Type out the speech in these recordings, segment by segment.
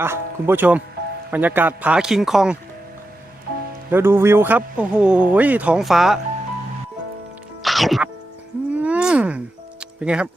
อะคุณผู้ชม บรรยากาศผาคิงคอง แล้วดูวิวครับ โอ้โหท้องฟ้าอืมเป็นไงครับ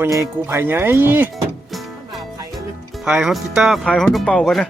พ่อใหญ่กูไผ่ใหญ่หนาไผ่กันเลยพายฮอตกีตาร์พายฮอตกระเป๋ากันนะ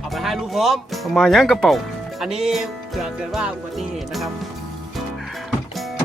เอาไปให้ลูกพร้อมเอามายังกระเป๋า อันนี้เผื่อเกิดว่าอุบัติเหตุนะครับ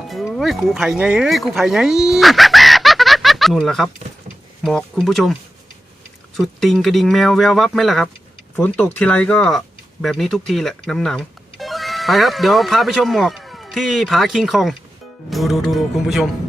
เอ้ยกูไผ่ใหญ่เอ้ยกูไผ่ใหญ่นู่นละครับ หมอกคุณผู้ชม สุดติงกระดิ่งแมวแวววับไหมล่ะครับ ฝนตกทีไรก็แบบนี้ทุกทีแหละน้ำหนาวไปครับ เดี๋ยวพาไปชมหมอกที่ผาคิงคอง ดูดูดูดูคุณผู้ชมโอ้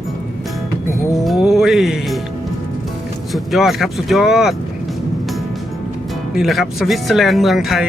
โห ย สุดยอดครับสุดยอด นี่แหละครับ สวิตเซอร์แลนด์เมืองไทย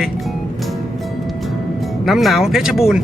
น้ำหนาวเพชรบูรณ์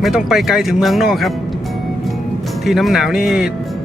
ไม่ต้องไปไกลถึงเมืองนอกครับ ที่น้ำหนาวนี่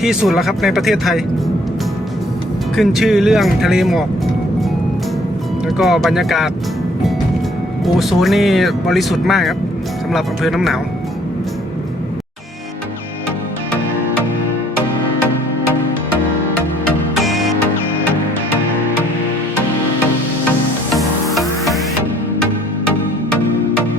ที่สุดแล้วครับในประเทศไทย ขึ้นชื่อเรื่องทะเลหมอก แล้วก็บรรยากาศโอโซนนี่บริสุทธิ์มากครับสำหรับอำเภอน้ำหนาว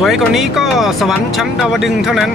สวยกว่านี้ก็สวรรค์ชั้นดาวดึงเท่านั้น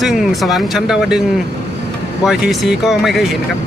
ซึ่งสวรรค์ชั้นดาวดึงบอยทีซีก็ไม่เคยเห็นครับ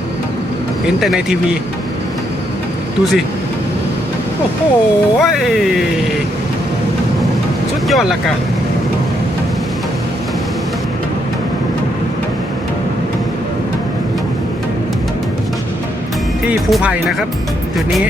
เห็นแต่ในทีวี ดูสิ โอ้โหสุดยอดละกันที่ภูไผ่นะครับจุดนี้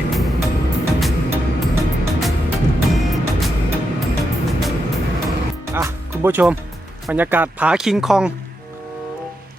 คุณผู้ชม บรรยากาศผาคิงคอง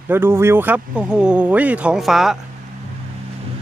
แล้วดูวิวครับ โอ้โหท้องฟ้า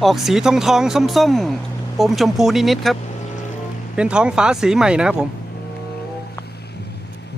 ออกสีทองทองส้มส้มๆ อมชมพูนิดๆครับ เป็นท้องฟ้าสีใหม่นะครับผม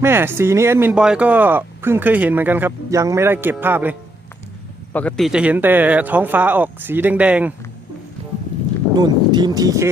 แม่สีนี้แอดมินบอยก็เพิ่งเคยเห็นเหมือนกันครับ ยังไม่ได้เก็บภาพเลย ปกติจะเห็นแต่ท้องฟ้าออกสีแดงๆนู่นทีม TK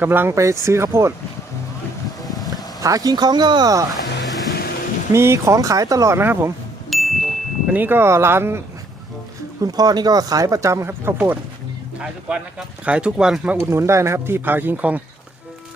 กำลังไปซื้อข้าวโพดผาคิงคองก็ มีของขายตลอดนะครับผมอันนี้ก็ร้านคุณพ่อนี่ก็ขายประจำครับข้าวโพด ขายทุกวันนะครับ ขายทุกวันมาอุดหนุนได้นะครับ ที่ผาคิงคอง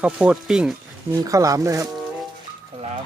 ข้าวโพดปิ้ง มีข้าวหลามด้วยครับสลาม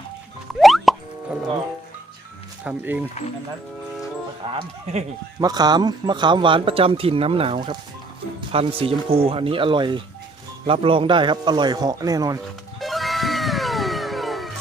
ข้าวหลามทำเอง อันนั้นมะขามมะขามมะขามหวานประจำถิ่นน้ำหนาวครับ พันธุ์สีชมพู อันนี้อร่อยรับรองได้ครับ อร่อยเหาะแน่นอน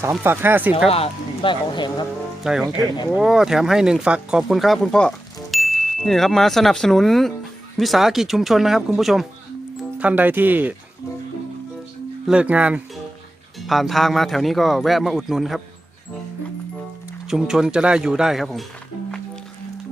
สามฝักห้าสิบครับได้ของแถมครับได้ของแถมโอ้แถมให้หนึ่งฝักขอบคุณครับคุณพ่อ นี่ครับมาสนับสนุนวิสาหกิจชุมชนนะครับ คุณผู้ชม ท่านใดที่เลิกงานผ่านทางมาแถวนี้ก็แวะมาอุดหนุนครับ ชุมชนจะได้อยู่ได้ครับผม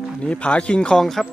อันนี้ผาคิงคองครับ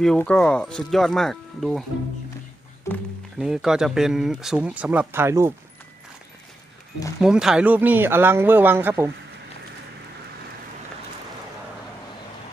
วิวก็สุดยอดมากดู อันนี้ก็จะเป็นซุ้มสำหรับถ่ายรูป มุมถ่ายรูปนี่อลังเวอร์วังครับผม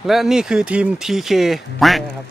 และนี่คือทีม TK ครับ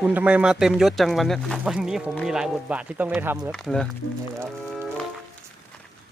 คุณทำไมมาเต็มยศจังวันเนี้ยวันนี้ผมมีหลายบทบาทที่ต้องได้ทำครับเหรอไม่แล้ว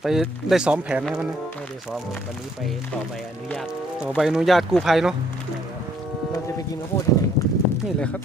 ไปได้ซ้อมแผนไหมวันนี้ไม่ได้ซ้อมครับวันนี้ไปต่อใบอนุญาตต่อใบอนุญาตกู้ภัยเนาะนะครับเราจะไปกินข้าวโพดที่ไหนครับนี่เลยครับ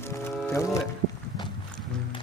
แถวนี้แหละ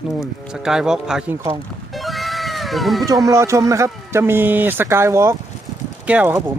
นู่นสกายวอล์กผาคิงคองเดี๋ยวคุณผู้ชมรอชมนะครับ จะมีสกายวอล์กแก้วครับผม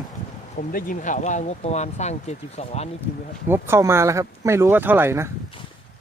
ผมได้ยินข่าวว่างบประมาณสร้าง 72 ล้านนี่จริงไหมครับ งบเข้ามาแล้วครับ ไม่รู้ว่าเท่าไหร่นะ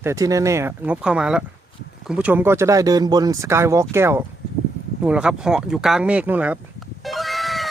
แต่ที่แน่ๆอะงบเข้ามาแล้ว คุณผู้ชมก็จะได้เดินบนสกายวอล์กแก้ว นู่นแหละครับเหาะอยู่กลางเมฆนู่นแหละครับ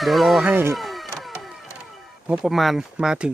เดี๋ยวรอให้ งบประมาณมาถึง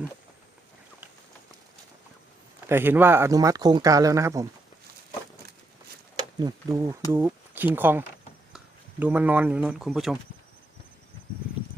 แต่เห็นว่าอนุมัติโครงการแล้วนะครับผมนู่นดูดูคิงคอง ดูมันนอนอยู่นู่นคุณผู้ชม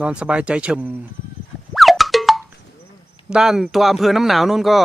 นอนสบายใจเฉมด้านตัวอำเภอน้ำหนาวนู่นก็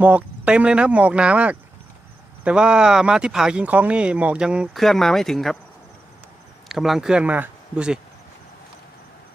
หมอกเต็มเลยนะครับ หมอกหนามาก แต่ว่ามาที่ผาคิงคองนี่หมอกยังเคลื่อนมาไม่ถึงครับกำลังเคลื่อนมาดูสิ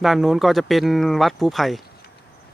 ด้านนู้นก็จะเป็นวัดภูไผ่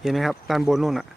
เห็นไหมครับ ด้านบนนู่นอะ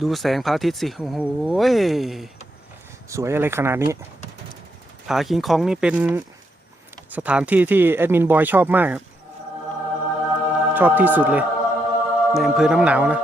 ดูแสงพระอาทิตย์สิ โอ้โหสวยอะไรขนาดนี้ ผาคิงคองนี่เป็น สถานที่ที่แอดมินบอยชอบมากครับชอบที่สุดเลย ในอำเภอน้ำหนาวนะ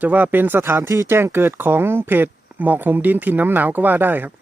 จะว่าเป็นสถานที่แจ้งเกิดของเพจหมอกห่มดินถิ่นน้ำหนาวก็ว่าได้ครับ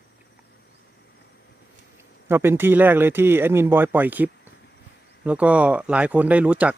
ก็เป็นที่แรกเลยที่แอดมินบอยปล่อยคลิป แล้วก็หลายคนได้รู้จัก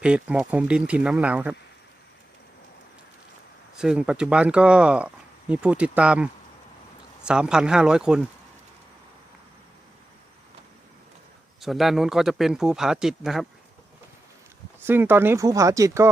เพจหมอกห่มดินถิ่นน้ำหนาวครับ ซึ่งปัจจุบันก็มีผู้ติดตาม 3,500คน ส่วนด้านนู้นก็จะเป็นภูผาจิตนะครับ ซึ่งตอนนี้ภูผาจิตก็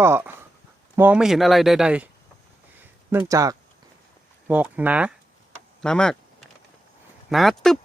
มองไม่เห็นอะไรใด ๆ เนื่องจากหมอกหนาหนามากหนาตึ๊บ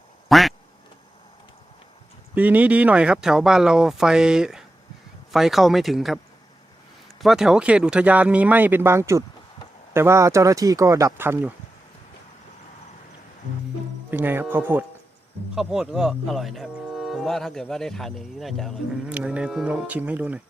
ปีนี้ดีหน่อยครับ แถวบ้านเราไฟไฟเข้าไม่ถึงครับ ว่าแถวเขตอุทยานมีไหม้เป็นบางจุด แต่ว่าเจ้าหน้าที่ก็ดับทันอยู่ เป็นไงครับข้าวโพดข้าวโพดก็อร่อยนะครับ ผมว่าถ้าเกิดว่าได้ทานอย่างนี้น่าจะอร่อยอืมไหนไหนคุณลองชิมให้ดูหน่อย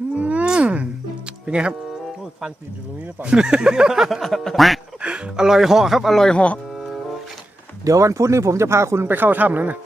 อืมเป็นไงครับ โอ้ยฟันติดอยู่ตรงนี้หรือเปล่า อร่อยเหาะครับ อร่อยเหาะเดี๋ยววันพุธนี้ผมจะพาคุณไปเข้าถ้ำแล้วนะ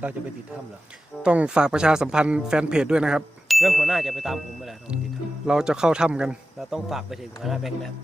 เราจะไปติดถ้ำเหรอ ต้องฝากประชาสัมพันธ์แฟนเพจด้วยนะครับเรื่องหัวหน้าจะไปตามผมไปแหละต้องติดถ้เราจะเข้าถ้ำกันำเราต้องฝากไปถึงหัวหน้าแบงค์นะครับ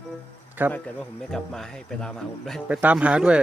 ครับ ถ้าเกิดว่าผมไม่กลับมาให้ไปตามหาผมด้วย ไปตามหาด้วย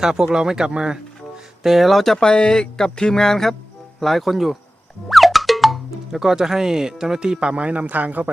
ถ้าพวกเราไม่กลับมา แต่เราจะไปกับทีมงานครับ หลายคนอยู่ แล้วก็จะให้เจ้าหน้าที่ป่าไม้นำทางเข้าไป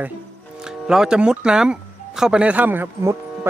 เราจะมุดน้ำเข้าไปในถ้ำครับ มุดไป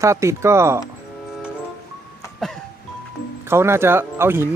ถ้าติดก็ เขาน่าจะเอาหิน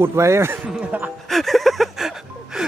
อุดไว้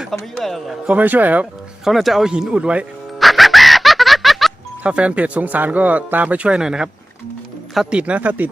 เขาไม่ช่วยเราเหรอเขาไม่ช่วยครับ เขาน่าจะเอาหินอุดไว้ ถ้าแฟนเพจสงสารก็ตามไปช่วยหน่อยนะครับ ถ้าติดนะถ้าติด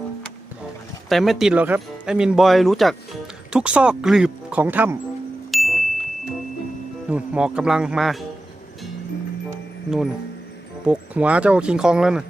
แต่ไม่ติดหรอกครับไอมินบอยรู้จักทุกซอกหลืบของถ้ำนู่นหมอกกำลังมานู่นปกหัวเจ้าคิงคองแล้วนะ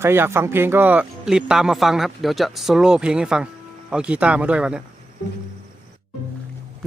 ใครอยากฟังเพลงก็รีบตามมาฟังนะครับ เดี๋ยวจะโซโล่เพลงให้ฟัง เอากีตาร์มาด้วยวันนี้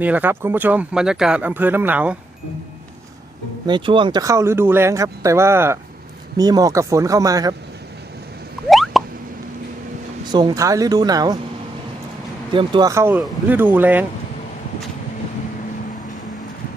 นี่แหละครับคุณผู้ชมบรรยากาศอำเภอน้ำหนาว ในช่วงจะเข้าฤดูแล้งครับ แต่ว่ามีหมอกกับฝนเข้ามาครับ ส่งท้ายฤดูหนาว เตรียมตัวเข้าฤดูแล้ง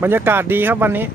บรรยากาศดีครับวันนี้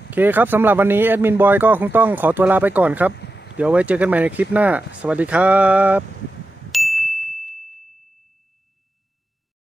โอเคครับสำหรับวันนี้แอดมินบอยก็คงต้องขอตัวลาไปก่อนครับ เดี๋ยวไว้เจอกันใหม่ในคลิปหน้า สวัสดีครับ